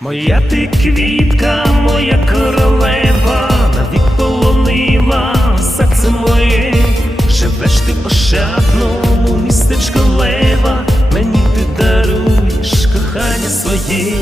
Моя ти квітка, моя королева, навік полонила серце моє, живеш ти ошатному містечку лева, мені ти даруєш кохання своє,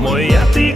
моя ти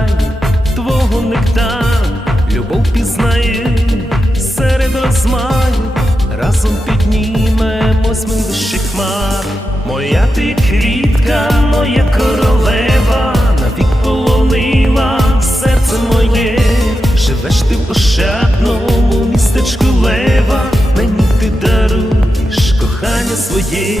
містечку мені ти даруєш кохання своє,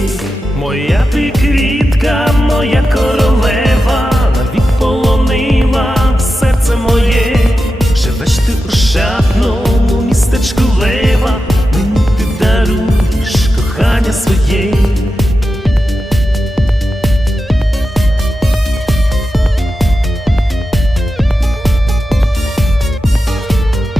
моя ти квітка, моя королева,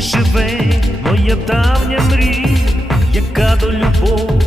живе моя давня мрія, яка до любов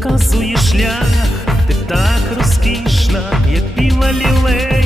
казує шлях, ти так розкішна, як біла лілея,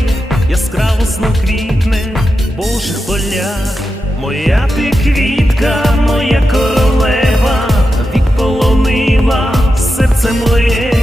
яскраво знов квітне в Божих полях, моя ти квітка, моя королева, вік полонила серце моє,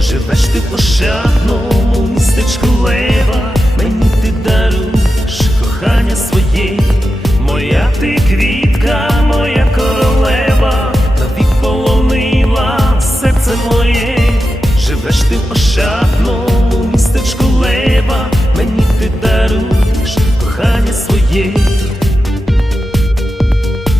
живеш ти в ошатному містечку лева, живеш ти в ошатному містечку лева, мені ти даруєш кохання своє.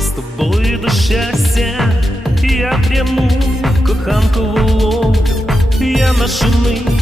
з тобою до щастя, я пряму коханкову ловлю, я нашумив чудові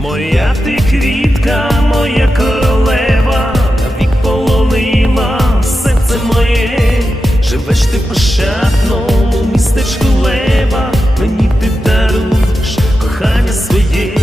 моя ти квітка, моя королева, навік полонила серце моє, живеш ти в ошатному містечку лева, мені ти даруєш кохання своє.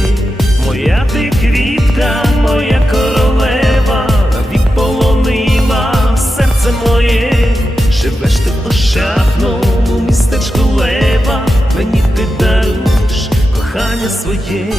Моя ти квітка, моя королева, вік полонила серце моє, живеш ти ошатному містечку лева, мені ти даруєш кохання своє.